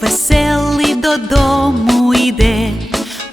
веселий додому йде,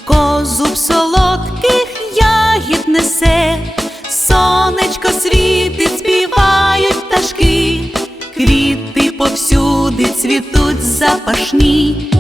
козуб солодких ягід несе, сонечко світить, співають пташки, квіти повсюди цвітуть запашні.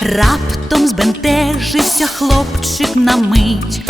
Раптом збентежився хлопчик на мить,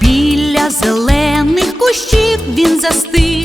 біля зелених кущів він застиг,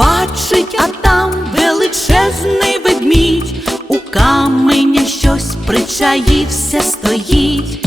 бачить, а там величезний ведмідь, у каменя щось причаївся стоїть.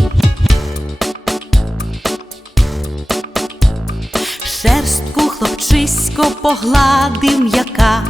Шерстку хлопчисько погладив м'яка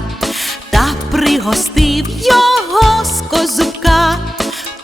та пригостив його з козубка.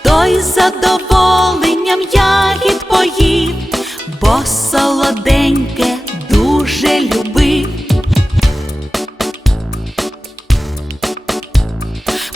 Той задоволенням ягід поїв, бо солоденьке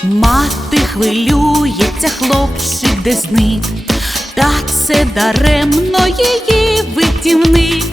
Мати хвилюється, хлопчик де зник, та це даремно її витівник.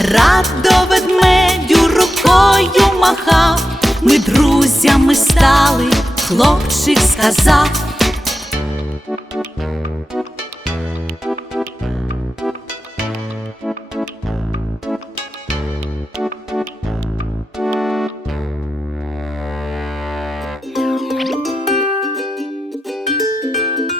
Радо ведмедю рукою махав, ми друзями стали, хлопчик сказав.